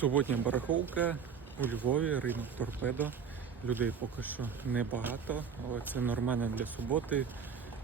Суботня барахолка у Львові, ринок торпедо. Людей поки що небагато, але це нормально для суботи,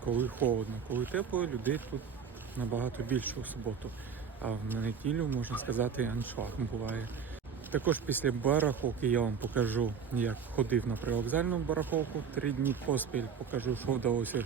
коли холодно. Коли тепло, людей тут набагато більше у суботу. А в неділю, можна сказати, аншлаг буває. Також після барахолки я вам покажу, як ходив на привокзальну барахолку. Три дні поспіль покажу, що вдалося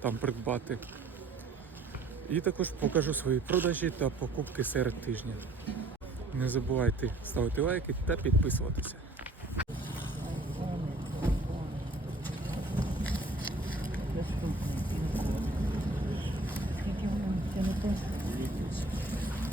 там придбати. І також покажу свої продажі та покупки серед тижня. Не забувайте ставити лайки та підписуватися.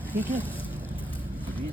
Скільки Дві.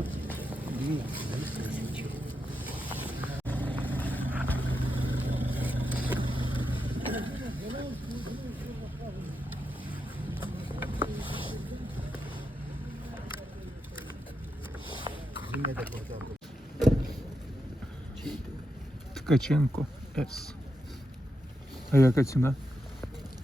Дві. Ткаченко С. А яка ціна?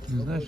Не знаєш?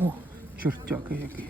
О, чортяка який.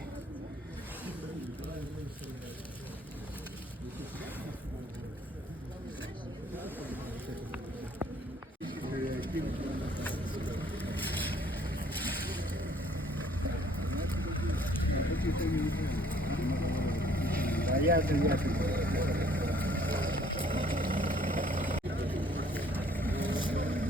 Так,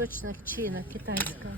точно, чина, китайська.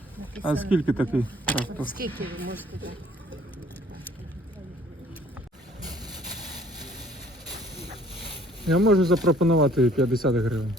А скільки такий трактор? Скільки ви можете дати? Я можу запропонувати 50 гривень.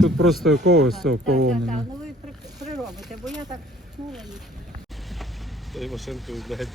Тут просто колесо Так, так, поломлене. так, ну ви при- приробите, бо я так чула і Дай машинку віддай.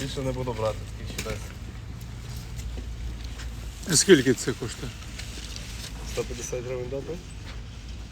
Більше не буду брати, скільки дасть. Скільки це коштує? 150 гривень добре?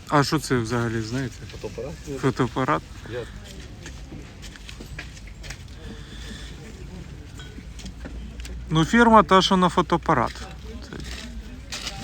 А що це взагалі, знаєте? Фотоапарат? Фотоапарат? Я Ну, фірма та, що на фотоапарат. Це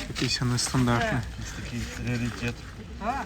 якийсь нестандартний. такий раритет.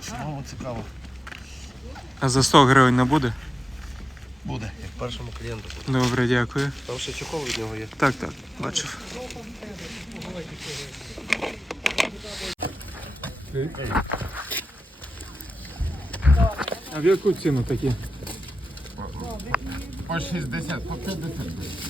Знову цікаво. А за 100 гривень не буде? Буде, як першому клієнту. Добре, дякую. Там ще чехол від нього є. Так, так, бачив. А в яку ціну такі? По 60, по 50.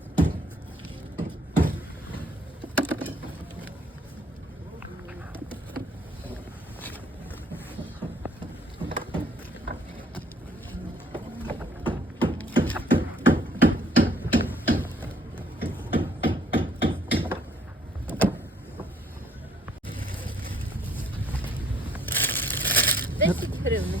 Десять гривень.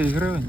10 гривень.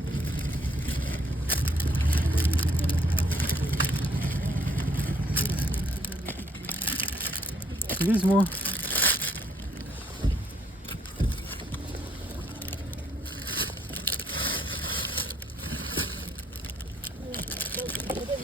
Візьму.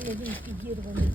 Він підірваний.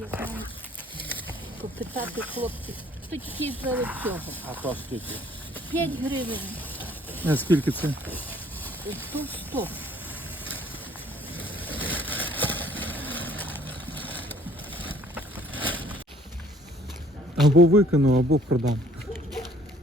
Я знаю, попитати хлопців, тільки взяли цього. А то скільки? 5 гривень, А скільки це? то 100. Або викину, або продам.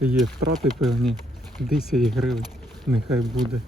Є втрати певні. 10 гривень. Нехай буде.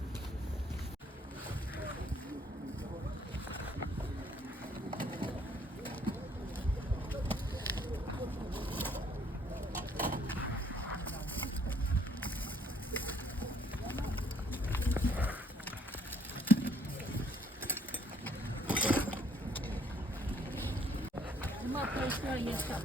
Пройшла, я так.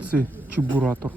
Це чебуратор.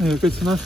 А яка ціна?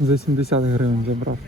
За 70 гривень забрав.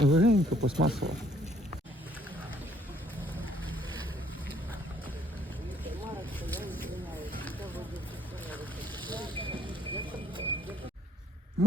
Легенько, пластмасово.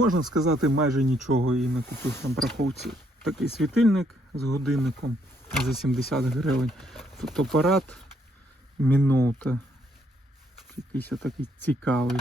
Можна сказати, майже нічого і не купив на браховці. Такий світильник з годинником за 70 гривень. Фотоапарат Міноута. Якийсь такий цікавий.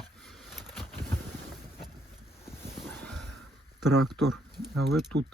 Трактор. Але тут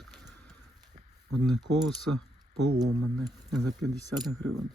одне колесо поломане за 50 гривень.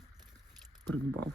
Придбав.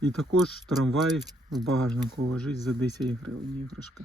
І також трамвай в багажнику лежить за 10 гривень іграшка.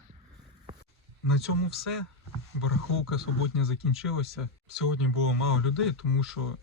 На цьому все. Бараховка суботня закінчилася. Сьогодні було мало людей, тому що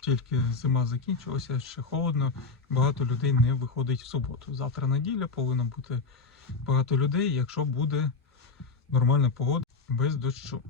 тільки зима закінчилася, ще холодно. Багато людей не виходить в суботу. Завтра неділя повинно бути багато людей, якщо буде нормальна погода без дощу.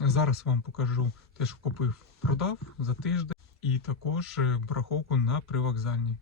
Зараз вам покажу те, що купив, продав за тиждень, і також е, бараховку на привокзальній,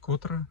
котра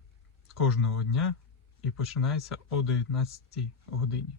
кожного дня і починається о 19 годині.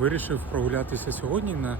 Вирішив прогулятися сьогодні на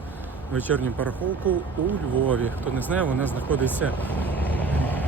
вечірню параховку у Львові. Хто не знає, вона знаходиться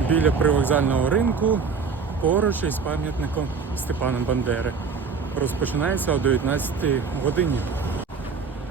біля привокзального ринку поруч із пам'ятником Степана Бандери. Розпочинається о 19 годині.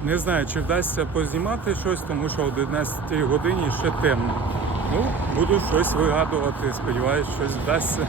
Не знаю, чи вдасться познімати щось, тому що о 19 годині ще темно. Ну, буду щось вигадувати. Сподіваюсь, щось вдасться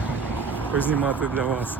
познімати для вас.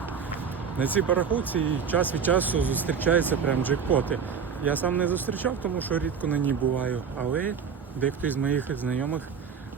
На цій бараховці час від часу зустрічаються прям джекпоти. Я сам не зустрічав, тому що рідко на ній буваю, але дехто із моїх знайомих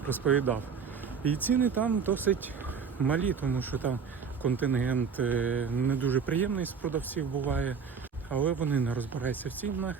розповідав. І ціни там досить малі, тому що там контингент е, не дуже приємний з продавців буває, але вони не розбираються в цінах,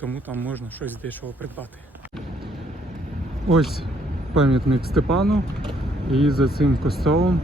тому там можна щось дешево придбати. Ось пам'ятник Степану, і за цим костелом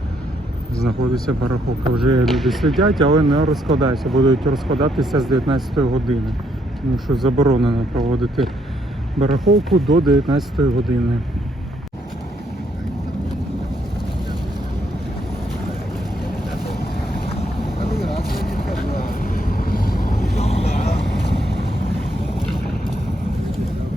знаходиться бараховка. Вже люди сидять, але не розкладаються. Будуть розкладатися з 19 години. Тому що заборонено проводити барахолку до 19 години.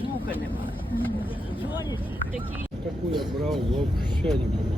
Звука немає. Дзвонять такі. Таку я брав, вообще не було.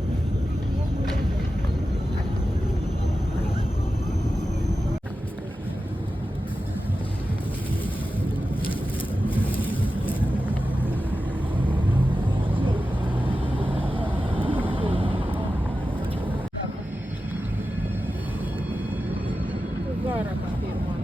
Зараз фірма.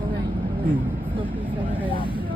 Маленька. 150 гривень.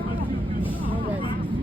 Новесенька.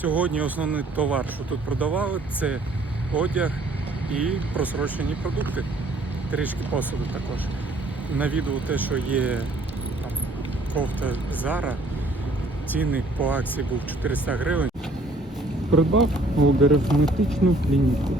Сьогодні основний товар, що тут продавали, це одяг і просрочені продукти. Трішки посуду також. На відео те, що є там, кофта Zara, цінник по акції був 400 гривень. Придбав логарифметичну клініку.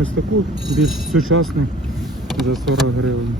Ось таку більш сучасну за 40 гривень.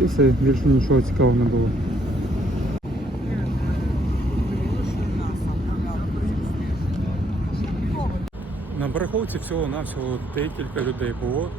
І все, більше нічого цікавого не було. На бараховці всього-навсього декілька людей було.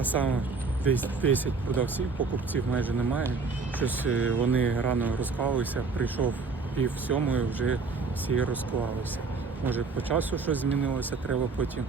А саме десь 10 продавців, покупців майже немає. Щось е, вони рано розклалися, прийшов пів сьомої, вже всі розклалися. Може по часу щось змінилося, треба потім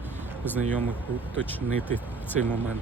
знайомих уточнити цей момент.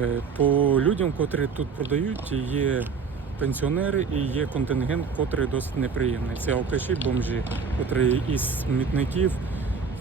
Е, По людям, котрі тут продають, є пенсіонери і є контингент, котрий досить неприємний. Це алкаші, бомжі, котрі із смітників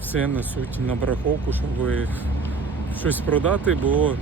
все несуть на бараховку, щоб щось продати, бо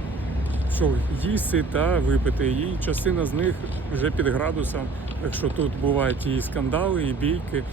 що їсти та випити. І частина з них вже під градусом. Так що тут бувають і скандали, і бійки.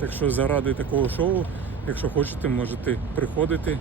Так що заради такого шоу, якщо хочете, можете приходити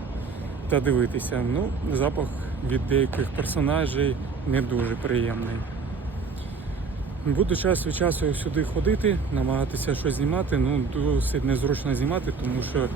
та дивитися. Ну, запах від деяких персонажей не дуже приємний. Буду час від часу сюди ходити, намагатися щось знімати. Ну, досить незручно знімати, тому що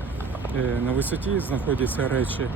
на висоті знаходяться речі.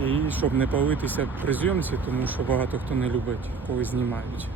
І щоб не палитися при зйомці, тому що багато хто не любить, коли знімають.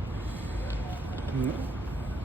Ну,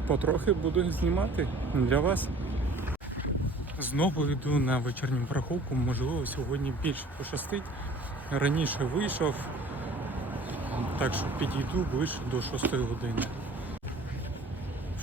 потрохи буду знімати для вас. Знову йду на вечірню парковку, можливо, сьогодні більше пощастить. Раніше вийшов, так що підійду ближче до 6 години.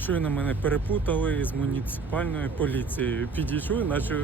Щойно мене перепутали з муніципальною поліцією. Підійшли, наче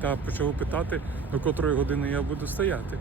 та почали питати, до котрої години я буду стояти.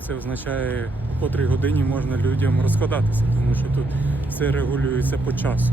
Це означає, в котрій годині можна людям розкладатися, тому що тут все регулюється по часу.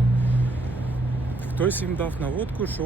Хтось їм дав наводку, що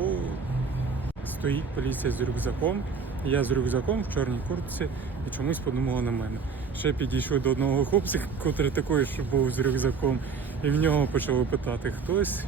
стоїть поліція з рюкзаком. Я з рюкзаком в чорній куртці і чомусь подумала на мене. Ще підійшли до одного хлопця, котрий такий ж був з рюкзаком, і в нього почали питати. Хтось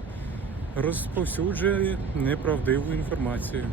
розповсюджує неправдиву інформацію.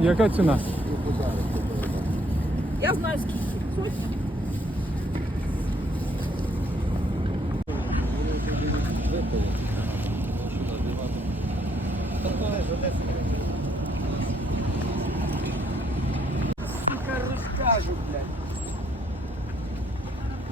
Яка ціна? Я знаю, скільки. Сотні. сука, расскажу, блядь.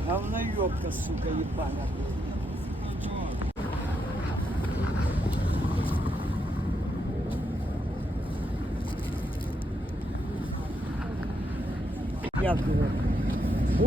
Говноёбка, сука, ебаная.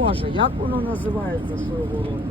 Боже, як воно називається, що його роблять?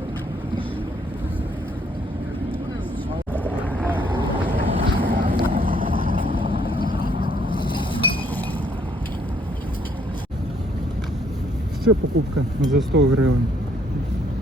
Ще покупка за 100 гривень.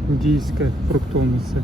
Індійське фруктовниця.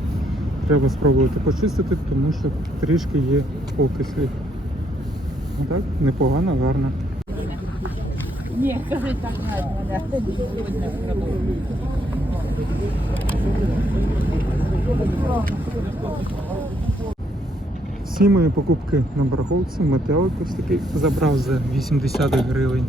Треба спробувати почистити, тому що трішки є окислі. Ну Так, непогано, гарно. Ні, кажи так не. Всі мої покупки на барахолці, метелик ось такий забрав за 80 гривень.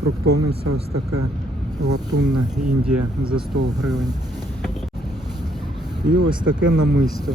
Фруктовниця ось така латунна Індія за 100 гривень. І ось таке намисто.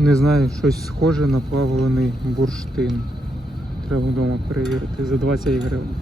Не знаю, щось схоже на плавлений бурштин. Треба вдома перевірити за 20 гривень.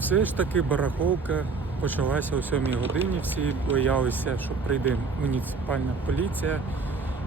Все ж таки барахолка почалася о 7 годині. Всі боялися, що прийде муніципальна поліція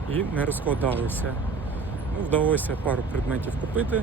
і не розкладалися. Ну, вдалося пару предметів купити,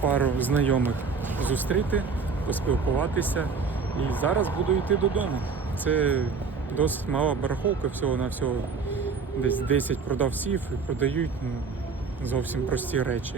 пару знайомих зустріти, поспілкуватися. І зараз буду йти додому. Це досить мала барахолка, всього на всього десь 10 продавців і продають ну, зовсім прості речі.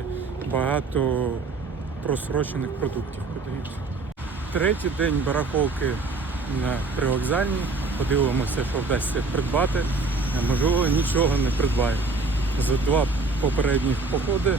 Багато просрочених продуктів продають. Третій день барахолки на привокзальній. Подивимося, що вдасться придбати. А можливо, нічого не придбаю. За два попередніх походи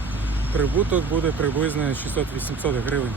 прибуток буде приблизно 600-800 гривень.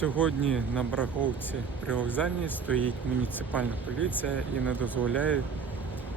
Сьогодні на барахолці привокзальній стоїть муніципальна поліція і не дозволяє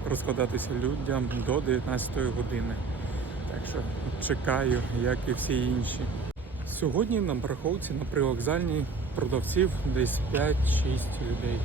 розкладатися людям до 19 години. Так що чекаю, як і всі інші. Сьогодні на барахолці на привокзальній продавців десь 5-6 людей.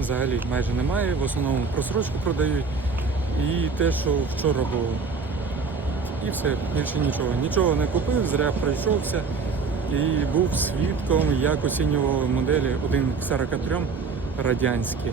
Взагалі майже немає, в основному просрочку продають і те, що вчора було. І все, більше нічого. Нічого не купив, зря пройшовся і був свідком, як оцінювали моделі 1 к 43 радянські.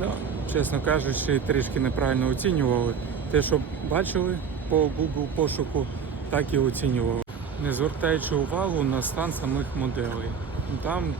Ну, чесно кажучи, трішки неправильно оцінювали. Те, що бачили по Google пошуку, так і оцінювали. Не звертаючи увагу на стан самих моделей. Там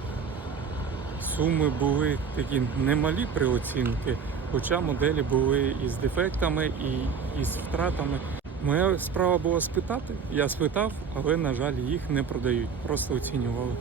суми були такі немалі при оцінки, хоча моделі були і з дефектами, і, і з втратами. Моя справа була спитати. Я спитав, але, на жаль, їх не продають, просто оцінювали.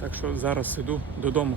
Так що зараз іду додому.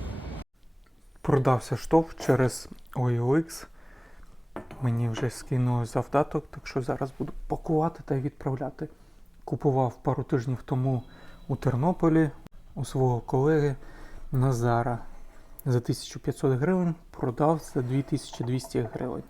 Продався штоф через OLX. Мені вже скинули завдаток, так що зараз буду пакувати та відправляти. Купував пару тижнів тому у Тернополі у свого колеги Назара за 1500 гривень, продав за 2200 гривень.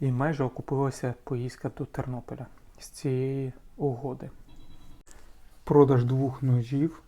І майже окупилася поїздка до Тернополя з цієї угоди. Продаж двох ножів.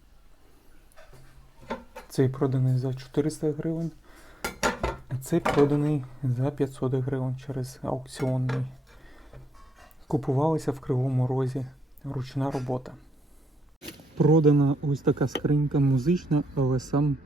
Цей проданий за 400 гривень, а цей проданий за 500 гривень через аукціонний. Купувалися в Кривому Розі ручна робота. Продана ось така скринька музична, але сам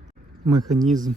механізм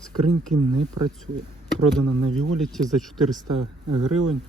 скриньки не працює. Продана на Віоліті за 400 гривень.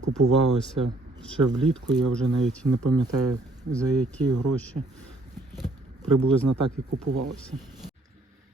Купувалася ще влітку, я вже навіть не пам'ятаю за які гроші. Приблизно так і купувалося.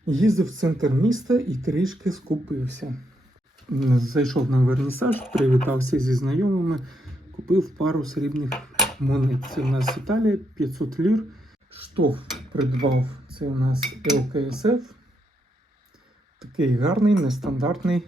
Їздив в центр міста і трішки скупився. Зайшов на вернісаж, привітався зі знайомими, купив пару срібних монет. Це у нас Італія 500 лір. Штоф придбав. Це у нас ЛКСФ. Такий гарний, нестандартний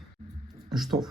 штоф.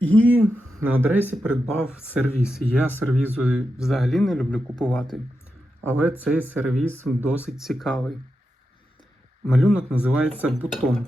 І на адресі придбав сервіс. Я сервізу взагалі не люблю купувати, але цей сервіс досить цікавий. Малюнок називається бутон.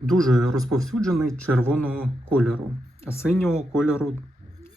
Дуже розповсюджений червоного кольору, а синього кольору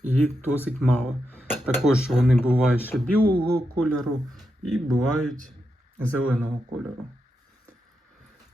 їх досить мало. Також вони бувають ще білого кольору і бувають зеленого кольору.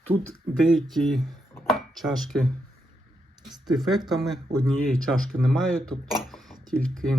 Тут деякі чашки з дефектами, однієї чашки немає, тобто тільки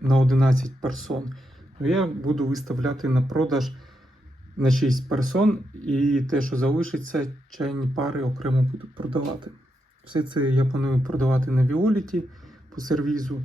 на 11 персон. Я буду виставляти на продаж на 6 персон, і те, що залишиться, чайні пари окремо буду продавати. Все це я планую продавати на Віоліті по сервізу.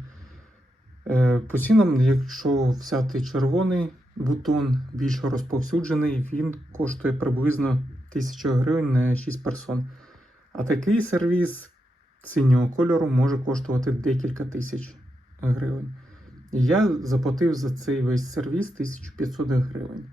Е, По цінам, якщо взяти червоний бутон, більш розповсюджений, він коштує приблизно 1000 гривень на 6 персон. А такий сервіс синього кольору може коштувати декілька тисяч гривень. Я заплатив за цей весь сервіс 1500 гривень.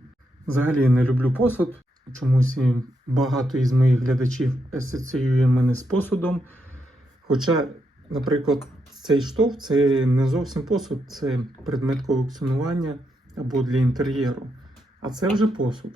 Взагалі не люблю посуд. Чомусь багато із моїх глядачів асоціює мене з посудом. Хоча, наприклад, цей штоф це не зовсім посуд, це предмет колекціонування або для інтер'єру. А це вже посуд.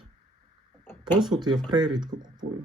Посуд я вкрай рідко купую.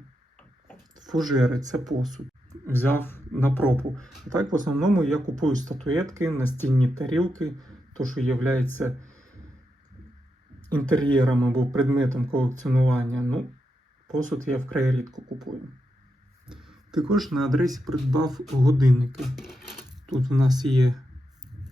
Фужери це посуд. Взяв на пробу. А так, в основному я купую статуетки, настінні тарілки, то, що є інтер'єром або предметом колекціонування. Ну, посуд я вкрай рідко купую. Також на адресі придбав годинники. Тут у нас є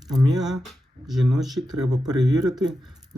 омега, жіночі, треба перевірити.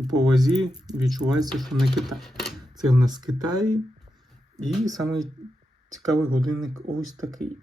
По вазі відчувається, що не Китай. Це в нас з Китаю. І саме цікавий годинник ось такий.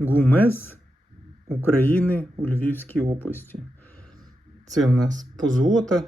Гумес України у Львівській області. Це в нас позолота,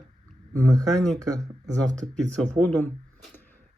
механіка з автопідзаводом.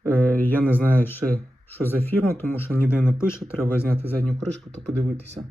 Е, я не знаю ще, що за фірма, тому що ніде не пише, треба зняти задню кришку та подивитися.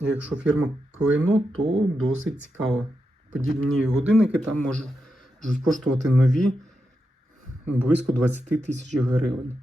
Якщо фірма Клейно, то досить цікаво. Подібні годинники там можуть коштувати нові близько 20 тисяч гривень.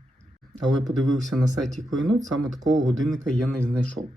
Але подивився на сайті Клейно, саме такого годинника я не знайшов.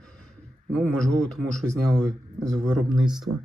Ну, можливо, тому що зняли з виробництва.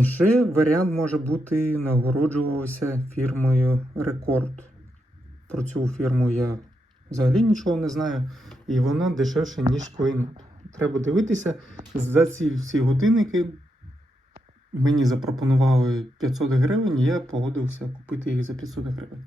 Ще варіант може бути нагороджувався фірмою Рекорд. Про цю фірму я взагалі нічого не знаю, і вона дешевша, ніж Клейнот. Треба дивитися, за ці всі годинники мені запропонували 500 гривень, я погодився купити їх за 500 гривень.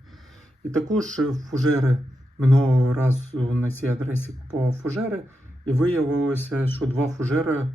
І також фужери минулого разу на цій адресі купував фужери, і виявилося, що два фужери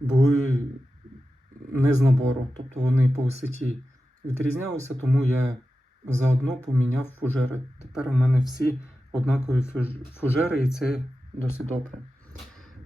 були не з набору. Тобто вони по висоті відрізнялися, тому я заодно поміняв фужери. Тепер у мене всі однакові фужери, і це досить добре.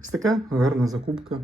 Ось така гарна закупка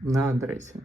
на адресі.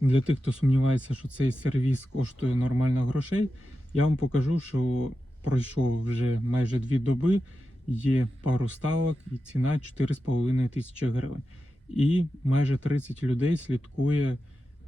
Для тих, хто сумнівається, що цей сервіс коштує нормально грошей, я вам покажу, що пройшло вже майже дві доби, є пару ставок і ціна 4,5 тисячі гривень. І майже 30 людей слідкує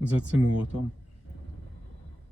за цим лотом.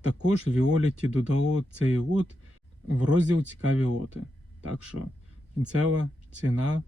Також Віоліті додало цей лот в розділ цікаві лоти. Так що кінцева ціна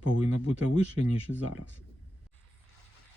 повинна бути вища, ніж зараз.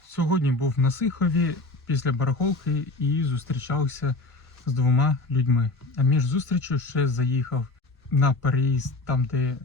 Сьогодні був на Сихові після барахолки і зустрічався з двома людьми. А між зустрічю ще заїхав на переїзд там, де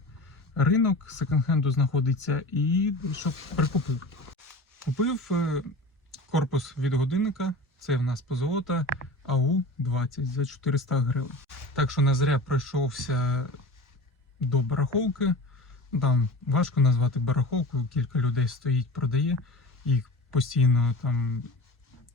ринок секонд-хенду знаходиться, і щоб прикупив. Купив е, корпус від годинника. Це в нас позолота АУ 20 за 400 гривень. Так що не зря пройшовся до барахолки. Там важко назвати барахолку, кілька людей стоїть, продає, їх постійно там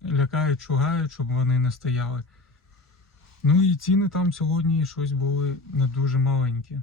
лякають, шугають, щоб вони не стояли. Ну і ціни там сьогодні щось були не дуже маленькі.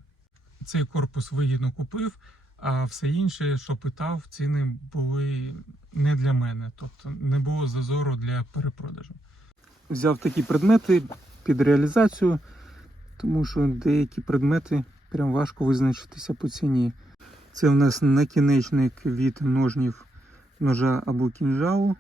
Цей корпус вигідно купив, а все інше, що питав, ціни були не для мене, тобто не було зазору для перепродажу. Взяв такі предмети під реалізацію, тому що деякі предмети прям важко визначитися по ціні. Це в нас накінечник від ножнів ножа або кінжалу.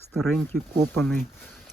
Старенький, копаний.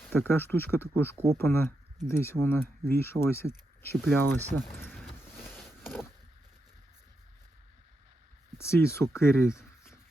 Така штучка також копана. Десь вона вішалася, чіплялася. Цій сокирі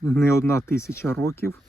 не одна тисяча років.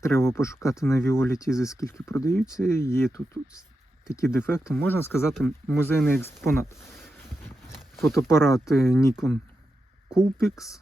Треба пошукати на Віоліті, за скільки продаються. Є тут, такі дефекти. Можна сказати, музейний експонат. Фотоапарат е, Nikon Coolpix.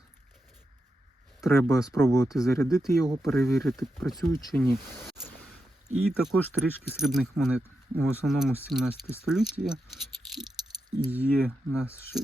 Треба спробувати зарядити його, перевірити, працює чи ні. І також трішки срібних монет. В основному з 17 століття. Є у нас ще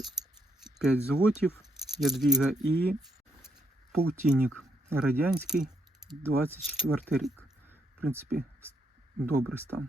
5 злотів, ядвіга і полтинник радянський, 24 рік. В принципі, добрий стан.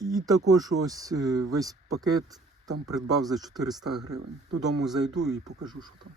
І також ось е, весь пакет там придбав за 400 гривень. Додому зайду і покажу, що там.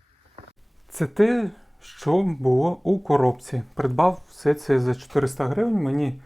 Це те, що було у коробці. Придбав все це за 400 гривень. Мені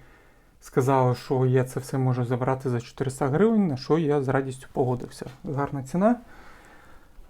сказали, що я це все можу забрати за 400 гривень, на що я з радістю погодився. Гарна ціна.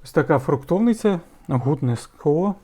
Ось така фруктовниця, гутне скло.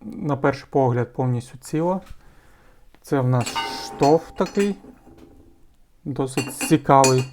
На перший погляд повністю ціла. Це в нас штоф такий. Досить цікавий.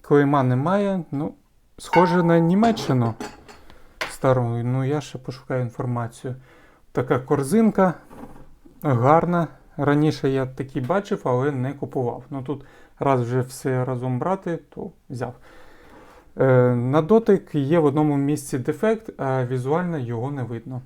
Клейма немає. Ну, схоже на Німеччину стару. Ну, я ще пошукаю інформацію. Така корзинка гарна. Раніше я такі бачив, але не купував. Ну тут раз вже все разом брати, то взяв. Е, на дотик є в одному місці дефект, а візуально його не видно.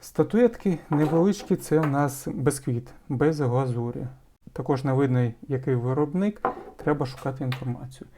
Статуетки невеличкі, це у нас бисквіт, без глазурі. Також не видно, який виробник, треба шукати інформацію.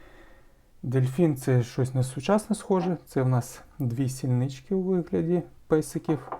Дельфін це щось на сучасне схоже. Це в нас дві сільнички у вигляді песиків.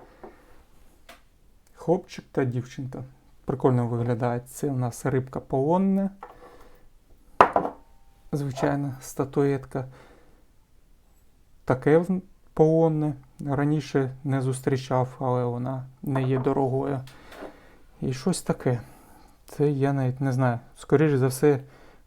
Хлопчик та дівчинка. Прикольно виглядає. Це у нас рибка полонна. Звичайна статуетка. Таке полонне. Раніше не зустрічав, але вона не є дорогою. І щось таке. Це я навіть не знаю. Скоріше за все,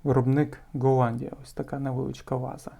виробник Голландія. Ось така невеличка ваза.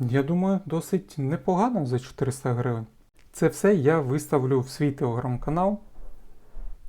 Я думаю, досить непогано за 400 гривень. Це все я виставлю в свій телеграм-канал.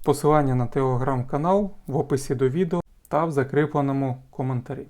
Посилання на телеграм-канал в описі до відео та в закріпленому коментарі.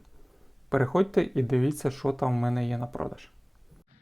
Переходьте і дивіться, що там в мене є на продаж.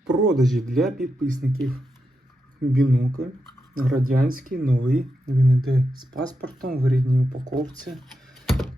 Продажі для підписників. Бінокль радянський, новий. Він йде з паспортом в рідній упаковці.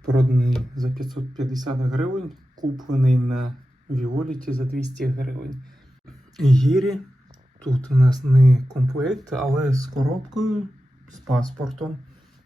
Проданий за 550 гривень, куплений на Віоліті за 200 гривень. Гірі. Тут у нас не комплект, але з коробкою, з паспортом.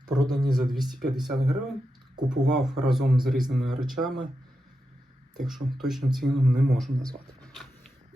Продані за 250 гривень. Купував разом з різними речами. Так що точну ціну не можу назвати.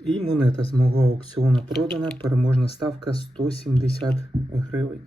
І монета з мого аукціону продана. Переможна ставка 170 гривень.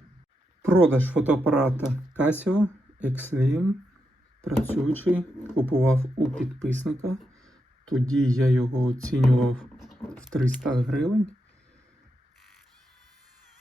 Продаж фотоапарата Casio Extreme працюючий. Купував у підписника. Тоді я його оцінював в 300 гривень.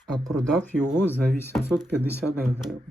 А продав його за 850 гривень.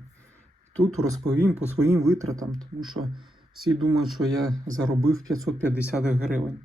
Тут розповім по своїм витратам, тому що всі думають, що я заробив 550 гривень.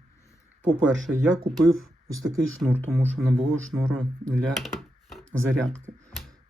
По-перше, я купив ось такий шнур, тому що не було шнуру для зарядки.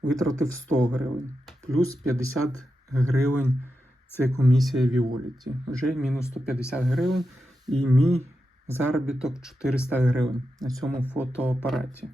Витратив 100 гривень, плюс 50 гривень це комісія Віоліті. Вже мінус 150 гривень. І мій заробіток 400 гривень на цьому фотоапараті.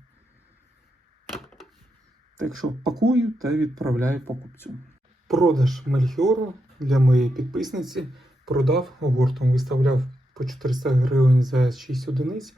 Так що пакую та відправляю покупцю. Продаж Мельхіору для моєї підписниці продав гуртом, виставляв по 400 гривень за 6 одиниць.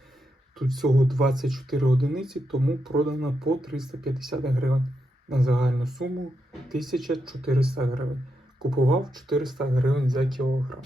Тут всього 24 одиниці, тому продано по 350 гривень на загальну суму 1400 гривень. Купував 400 гривень за кілограм.